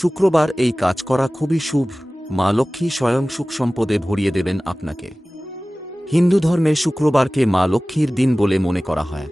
শুক্রবার এই কাজ করা খুবই শুভ। মা লক্ষ্মী স্বয়ং সুখ সম্পদে ভরিয়ে দেবেন আপনাকে। হিন্দু ধর্মে শুক্রবারকে মা লক্ষ্মীর দিন বলে মনে করা হয়।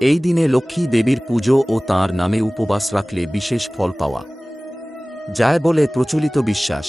এই দিনে লক্ষ্মী দেবীর পুজো ও তাঁর নামে উপবাস রাখলে বিশেষ ফল পাওয়া। যায় বলে প্রচলিত বিশ্বাস।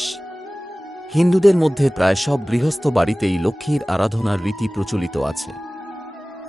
হিন্দুদের মধ্যে প্রায় সব গৃহস্থ বাড়িতেই লক্ষ্মীর আরাধনার রীতি প্রচলিত আছে।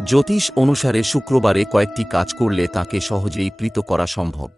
জ্যোতিষ অনুসারে শুক্রবারে কয়েকটি কাজ করলে তাকে সহজেই প্রীত করা সম্ভব।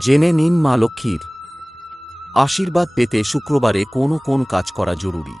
জেনে নিন মা লক্ষ্মীর। আশীর্বাদ পেতে শুক্রবারে কোনো কোন কাজ করা জরুরি।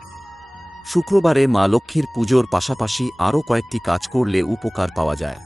শুক্রবারে মা লক্ষ্মীর পুজোর পাশাপাশি আরও কয়েকটি কাজ করলে উপকার পাওয়া যায়।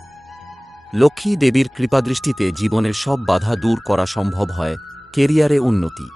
লক্ষ্মী দেবীর কৃপাদৃষ্টিতে জীবনের সব বাধা দূর করা সম্ভব হয়, কেরিয়ারে উন্নতি।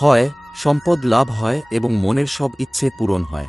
হয়, সম্পদ লাভ হয় এবং মনের সব ইচ্ছে পূরণ হয়।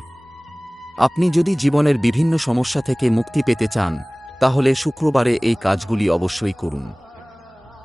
আপনি যদি জীবনের বিভিন্ন সমস্যা থেকে মুক্তি পেতে চান, তাহলে শুক্রবারে এই কাজগুলি অবশ্যই করুন।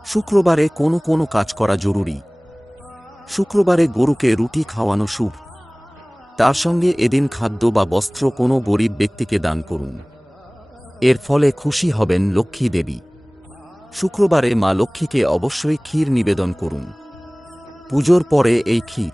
শুক্রবারে কোনো কোনো কাজ করা জরুরি। শুক্রবারে গরুকে রুটি খাওয়ানো শুভ। তার সঙ্গে এদিন খাদ্য বা বস্ত্র কোনো গরিব ব্যক্তিকে দান করুন। এর ফলে খুশি হবেন লক্ষ্মী দেবী। শুক্রবারে মা লক্ষ্মীকে অবশ্যই ক্ষীর নিবেদন করুন। পুজোর পরে এই ক্ষীর।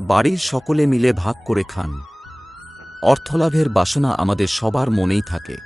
বাড়ির সকলে মিলে ভাগ করে খান। অর্থলাভের বাসনা আমাদের সবার মনেই থাকে।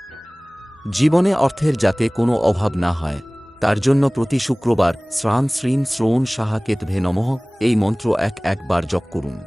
জীবনে অর্থের যাতে কোনো অভাব না হয়। তার জন্য প্রতি শুক্রবার শ্রান শ্রীন শ্রোণ সাহাকেতভে নমঃ এই মন্ত্র এক একবার জপ করুন।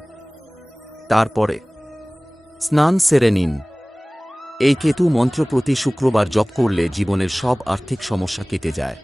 তারপরে, স্নান সেরে নিন। এই কেতু মন্ত্র প্রতি শুক্রবার জপ করলে জীবনের সব আর্থিক সমস্যা কেটে যায়।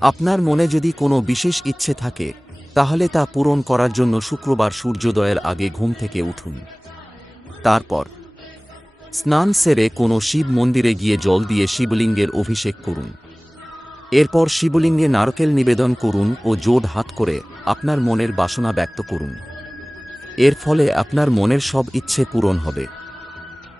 আপনার মনে যদি কোনো বিশেষ ইচ্ছে থাকে, তাহলে তা পূরণ করার জন্য শুক্রবার সূর্যোদয়ের আগে ঘুম থেকে উঠুন। তারপর, স্নান সেরে কোনো শিব মন্দিরে গিয়ে জল দিয়ে শিবলিঙ্গের অভিষেক করুন। এরপর শিবলিঙ্গে নারকেল নিবেদন করুন ও জোড হাত করে আপনার মনের বাসনা ব্যক্ত করুন। এর ফলে আপনার মনের সব ইচ্ছে পূরণ হবে।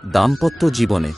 দাম্পত্য জীবনে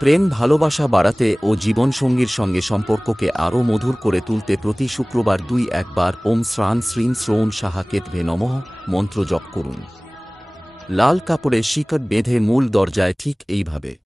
প্রেম ভালোবাসা বাড়াতে ও জীবনসঙ্গীর সঙ্গে সম্পর্ককে আরও মধুর করে তুলতে প্রতি শুক্রবার দুই একবার ওম শ্রান শ্রীন শ্রৌণ সাহাকেতভে নমঃ মন্ত্র জপ করুন। লাল কাপড়ে শিকট বেঁধে মূল দরজায় ঠিক এইভাবে।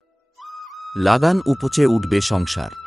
লাগান উপচে উঠবে সংসার।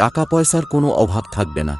টাকা পয়সার কোনো অভাব থাকবে না।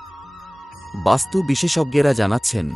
বাস্তু বিশেষজ্ঞেরা জানাচ্ছেন,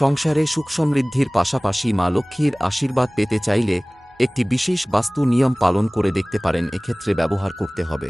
সংসারে সুখ সমৃদ্ধির পাশাপাশি মা লক্ষ্মীর আশীর্বাদ পেতে চাইলে একটি বিশেষ বাস্তু নিয়ম পালন করে দেখতে পারেন, এক্ষেত্রে ব্যবহার করতে হবে।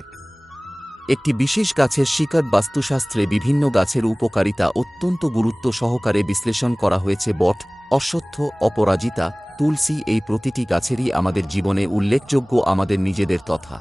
একটি বিশেষ গাছের শিকার বাস্তুশাস্ত্রে বিভিন্ন গাছের উপকারিতা অত্যন্ত গুরুত্ব সহকারে বিশ্লেষণ করা হয়েছে বট, অশ্বত্থ, অপরাজিতা, তুলসী এই প্রতিটি গাছেরই আমাদের জীবনে উল্লেখযোগ্য আমাদের নিজেদের তথা।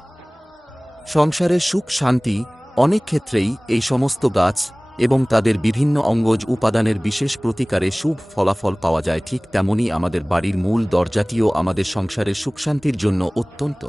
সংসারের সুখ, শান্তি অনেক ক্ষেত্রেই এই সমস্ত গাছ এবং তাদের বিভিন্ন অঙ্গজ উপাদানের বিশেষ প্রতিকারে শুভ ফলাফল পাওয়া যায় ঠিক তেমনই আমাদের বাড়ির মূল দরজাটিও আমাদের সংসারের সুখশান্তির জন্য অত্যন্ত।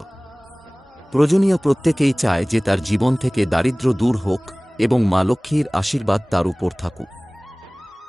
প্রয়োজনীয় প্রত্যেকেই চায় যে তার জীবন থেকে দারিদ্র্য দূর হোক এবং মা লক্ষ্মীর আশীর্বাদ তার উপর থাকুক।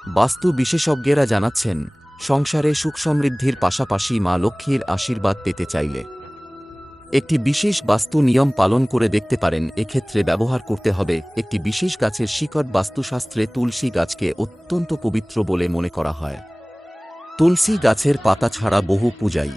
বাস্তু বিশেষজ্ঞেরা জানাচ্ছেন, সংসারে সুখ সমৃদ্ধির পাশাপাশি মা লক্ষ্মীর আশীর্বাদ পেতে চাইলে। একটি বিশেষ বাস্তু নিয়ম পালন করে দেখতে পারেন, এক্ষেত্রে ব্যবহার করতে হবে একটি বিশেষ গাছের শিকট বাস্তুশাস্ত্রে তুলসী গাছকে অত্যন্ত পবিত্র বলে মনে করা হয়। তুলসী গাছের পাতা ছাড়া বহু পূজাই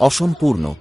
অসম্পূর্ণ।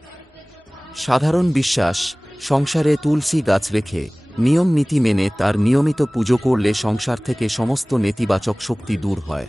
সাধারণ বিশ্বাস, সংসারে তুলসী গাছ রেখে নিয়ম নীতি মেনে তার নিয়মিত পুজো করলে সংসার থেকে সমস্ত নেতিবাচক শক্তি দূর হয়।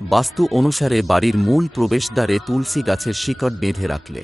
বাস্তু অনুসারে বাড়ির মূল প্রবেশদ্বারে তুলসী গাছের শিকট বেঁধে রাখলে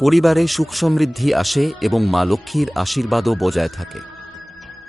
পরিবারে সুখ সমৃদ্ধি আসে এবং মা লক্ষ্মীর আশীর্বাদও বজায় থাকে।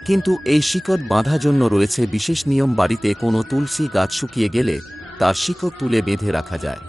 কিন্তু এই শিকড় বাঁধা জন্য রয়েছে বিশেষ নিয়ম বাড়িতে কোনো তুলসী গাছ শুকিয়ে গেলে তার শিকড় তুলে বেঁধে রাখা যায়।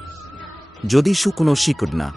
যদি শুকনো শিকড় না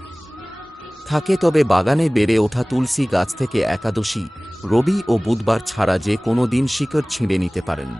থাকে তবে বাগানে বেড়ে ওঠা তুলসী গাছ থেকে একাদশী, রবি ও বুধবার ছাড়া যে কোনো দিন শিকড় ছিঁড়ে নিতে পারেন।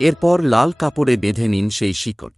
এরপর লাল কাপড়ে বেঁধে নিন সেই শিকড়।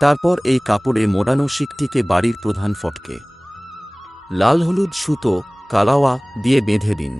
তারপর এই কাপড়ে মোড়ানো শিকটিকে বাড়ির প্রধান ফটকে। লাল হলুদ সুতো, কালাওয়া দিয়ে বেঁধে দিন।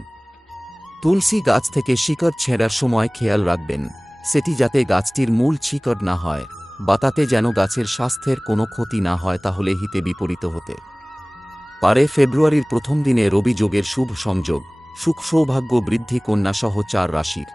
তুলসী গাছ থেকে শিকড় ছেঁড়ার সময় খেয়াল রাখবেন, সেটি যাতে গাছটির মূল শিকড় না হয় বা তাতে যেন গাছের স্বাস্থ্যের কোনো ক্ষতি না হয় তাহলে হিতে বিপরীত হতে। পারে ফেব্রুয়ারির প্রথম দিনে রবি যোগের শুভ সংযোগ, সুখ সৌভাগ্য বৃদ্ধি কন্যাসহ চার রাশির।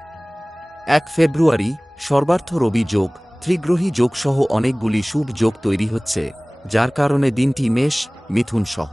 এক ফেব্রুয়ারি, সর্বার্থ রবি যোগ, ত্রিগ্রহী যোগসহ অনেকগুলি শুভ যোগ তৈরি হচ্ছে, যার কারণে দিনটি মেষ, মিথুন সহ।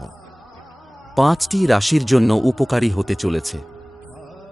পাঁচটি রাশির জন্য উপকারী হতে চলেছে।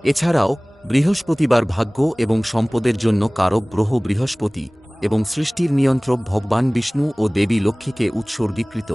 এছাড়াও, বৃহস্পতিবার ভাগ্য এবং সম্পদের জন্য কারক গ্রহ বৃহস্পতি এবং সৃষ্টির নিয়ন্ত্রক ভগবান বিষ্ণু ও দেবী লক্ষ্মীকে উৎসর্গীকৃত,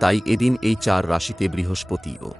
তাই এদিন এই চার রাশিতে বৃহস্পতি ও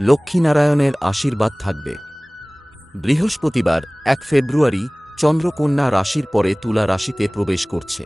লক্ষ্মীনারায়ণের আশীর্বাদ থাকবে। বৃহস্পতিবার, এক ফেব্রুয়ারি, চন্দ্রকন্যা রাশির পরে তুলা রাশিতে প্রবেশ করছে।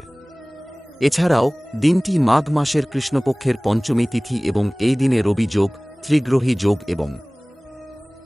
এছাড়াও, দিনটি মাঘ মাসের কৃষ্ণপক্ষের পঞ্চমী তিথি এবং এই দিনে রবি যোগ, ত্রিগ্রহী যোগ এবং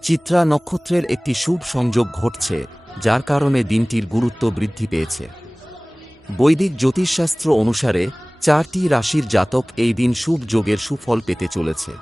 চিত্রা নক্ষত্রের একটি শুভ সংযোগ ঘটছে, যার কারণে দিনটির গুরুত্ব বৃদ্ধি পেয়েছে। বৈদিক জ্যোতিষশাস্ত্র অনুসারে, চারটি রাশির জাতক এই দিন শুভ যোগের সুফল পেতে চলেছে।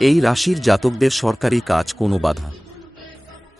এই রাশির জাতকদের সরকারি কাজ কোনো বাধা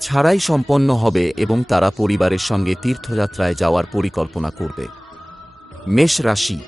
ছাড়াই সম্পন্ন হবে এবং তারা পরিবারের সঙ্গে তীর্থযাত্রায় যাওয়ার পরিকল্পনা করবে। মেষ রাশি।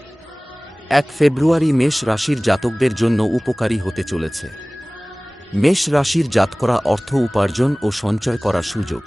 এক ফেব্রুয়ারি মেষ রাশির জাতকদের জন্য উপকারী হতে চলেছে। মেষ রাশির জাত করা অর্থ উপার্জন ও সঞ্চয় করার সুযোগ।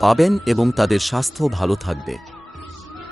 পাবেন এবং তাদের স্বাস্থ্য ভালো থাকবে।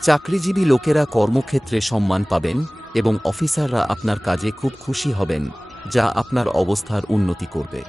চাকরিজীবী লোকেরা কর্মক্ষেত্রে সম্মান পাবেন এবং অফিসাররা আপনার কাজে খুব খুশি হবেন, যা আপনার অবস্থার উন্নতি করবে।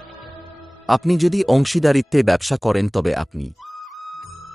আপনি যদি অংশীদারিত্বে ব্যবসা করেন তবে আপনি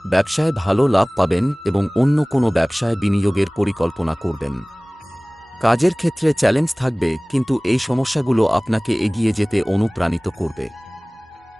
ব্যবসায় ভালো লাভ পাবেন এবং অন্য কোনো ব্যবসায় বিনিয়োগের পরিকল্পনা করবেন। কাজের ক্ষেত্রে চ্যালেঞ্জ থাকবে, কিন্তু এই সমস্যাগুলো আপনাকে এগিয়ে যেতে অনুপ্রাণিত করবে।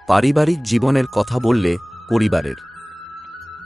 পারিবারিক জীবনের কথা বললে, পরিবারের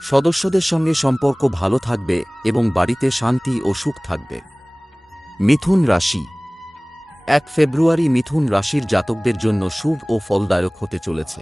সদস্যদের সঙ্গে সম্পর্ক ভালো থাকবে এবং বাড়িতে শান্তি ও সুখ থাকবে। মিথুন রাশি। এক ফেব্রুয়ারি মিথুন রাশির জাতকদের জন্য শুভ ও ফলদায়ক হতে চলেছে।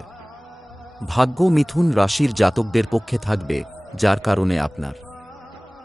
ভাগ্য মিথুন রাশির জাতকদের পক্ষে থাকবে, যার কারণে আপনার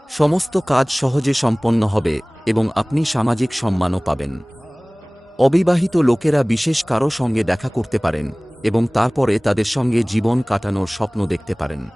সমস্ত কাজ সহজে সম্পন্ন হবে এবং আপনি সামাজিক সম্মানও পাবেন। অবিবাহিত লোকেরা বিশেষ কারও সঙ্গে দেখা করতে পারেন এবং তারপরে তাদের সঙ্গে জীবন কাটানোর স্বপ্ন দেখতে পারেন।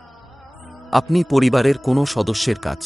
আপনি পরিবারের কোনো সদস্যের কাছ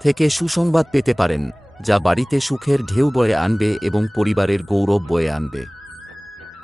থেকে সুসংবাদ পেতে পারেন, যা বাড়িতে সুখের ঢেউ বয়ে আনবে এবং পরিবারের গৌরব বয়ে আনবে।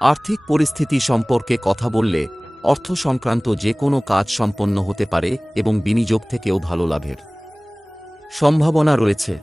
আর্থিক পরিস্থিতি সম্পর্কে কথা বললে অর্থ সংক্রান্ত যে কোনো কাজ সম্পন্ন হতে পারে এবং বিনিয়োগ থেকেও ভালো লাভের সম্ভাবনা রয়েছে।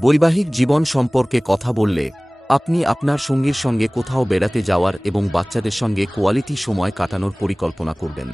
বৈবাহিক জীবন সম্পর্কে কথা বললে, আপনি আপনার সঙ্গীর সঙ্গে কোথাও বেড়াতে যাওয়ার এবং বাচ্চাদের সঙ্গে কোয়ালিটি সময় কাটানোর পরিকল্পনা করবেন।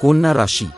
কন্যা রাশি।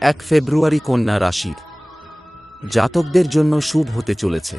এক ফেব্রুয়ারি কন্যা রাশির জাতকদের জন্য শুভ হতে চলেছে।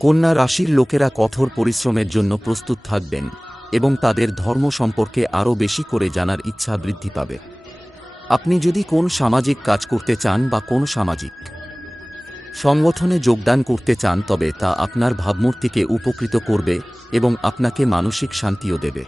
কন্যা রাশির লোকেরা কঠোর পরিশ্রমের জন্য প্রস্তুত থাকবেন। এবং তাদের ধর্ম সম্পর্কে আরও বেশি করে জানার ইচ্ছা বৃদ্ধি পাবে। আপনি যদি কোন সামাজিক কাজ করতে চান বা কোন সামাজিক সংগঠনে যোগদান করতে চান, তবে তা আপনার ভাবমূর্তিকে উপকৃত করবে এবং আপনাকে মানসিক শান্তিও দেবে।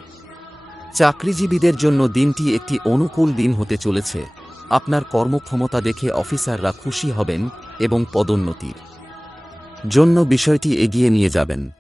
চাকরিজীবীদের জন্য দিনটি একটি অনুকূল দিন হতে চলেছে। আপনার কর্মক্ষমতা দেখে অফিসাররা খুশি হবেন এবং পদোন্নতির জন্য বিষয়টি এগিয়ে নিয়ে যাবেন।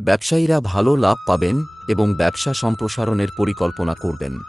ব্যবসায়ীরা ভালো লাভ পাবেন এবং ব্যবসা সম্প্রসারণের পরিকল্পনা করবেন।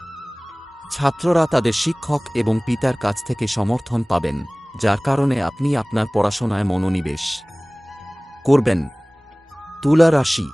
ছাত্ররা তাদের শিক্ষক এবং পিতার কাছ থেকে সমর্থন পাবেন, যার কারণে আপনি আপনার পড়াশোনায় মনোনিবেশ করবেন। তুলা রাশি।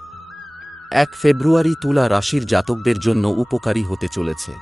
এক ফেব্রুয়ারি তুলা রাশির জাতকদের জন্য উপকারী হতে চলেছে।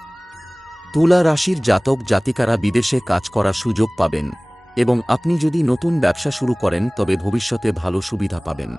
তুলা রাশির জাতক জাতিকারা বিদেশে কাজ করার সুযোগ পাবেন এবং আপনি যদি নতুন ব্যবসা শুরু করেন, তবে ভবিষ্যতে ভালো সুবিধা পাবেন।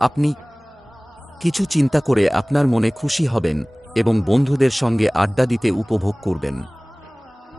আপনি কিছু চিন্তা করে আপনার মনে খুশি হবেন এবং বন্ধুদের সঙ্গে আড্ডা দিতে উপভোগ করবেন।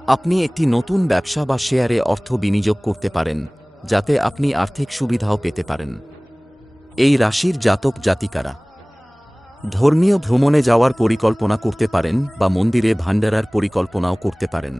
আপনি একটি নতুন ব্যবসা বা শেয়ারে অর্থ বিনিয়োগ করতে পারেন, যাতে আপনি আর্থিক সুবিধাও পেতে পারেন। এই রাশির জাতক জাতিকারা। ধর্মীয় ভ্রমণে যাওয়ার পরিকল্পনা করতে পারেন বা মন্দিরে ভাণ্ডারার পরিকল্পনাও করতে পারেন।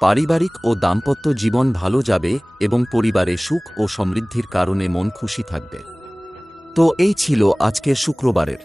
পারিবারিক ও দাম্পত্য জীবন ভালো যাবে এবং পরিবারে সুখ ও সমৃদ্ধির কারণে মন খুশি থাকবে। তো এই ছিল আজকে শুক্রবারের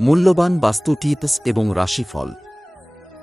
মূল্যবান বাস্তু টিপস এবং রাশিফল।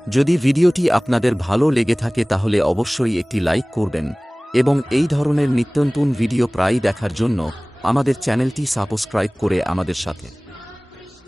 যদি ভিডিওটি আপনাদের ভালো লেগে থাকে তাহলে অবশ্যই একটি লাইক করবেন এবং এই ধরনের নিত্যন্তন ভিডিও প্রায় দেখার জন্য আমাদের চ্যানেলটি সাবস্ক্রাইব করে আমাদের সাথে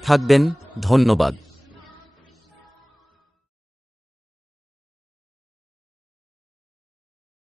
থাকবেন, ধন্যবাদ।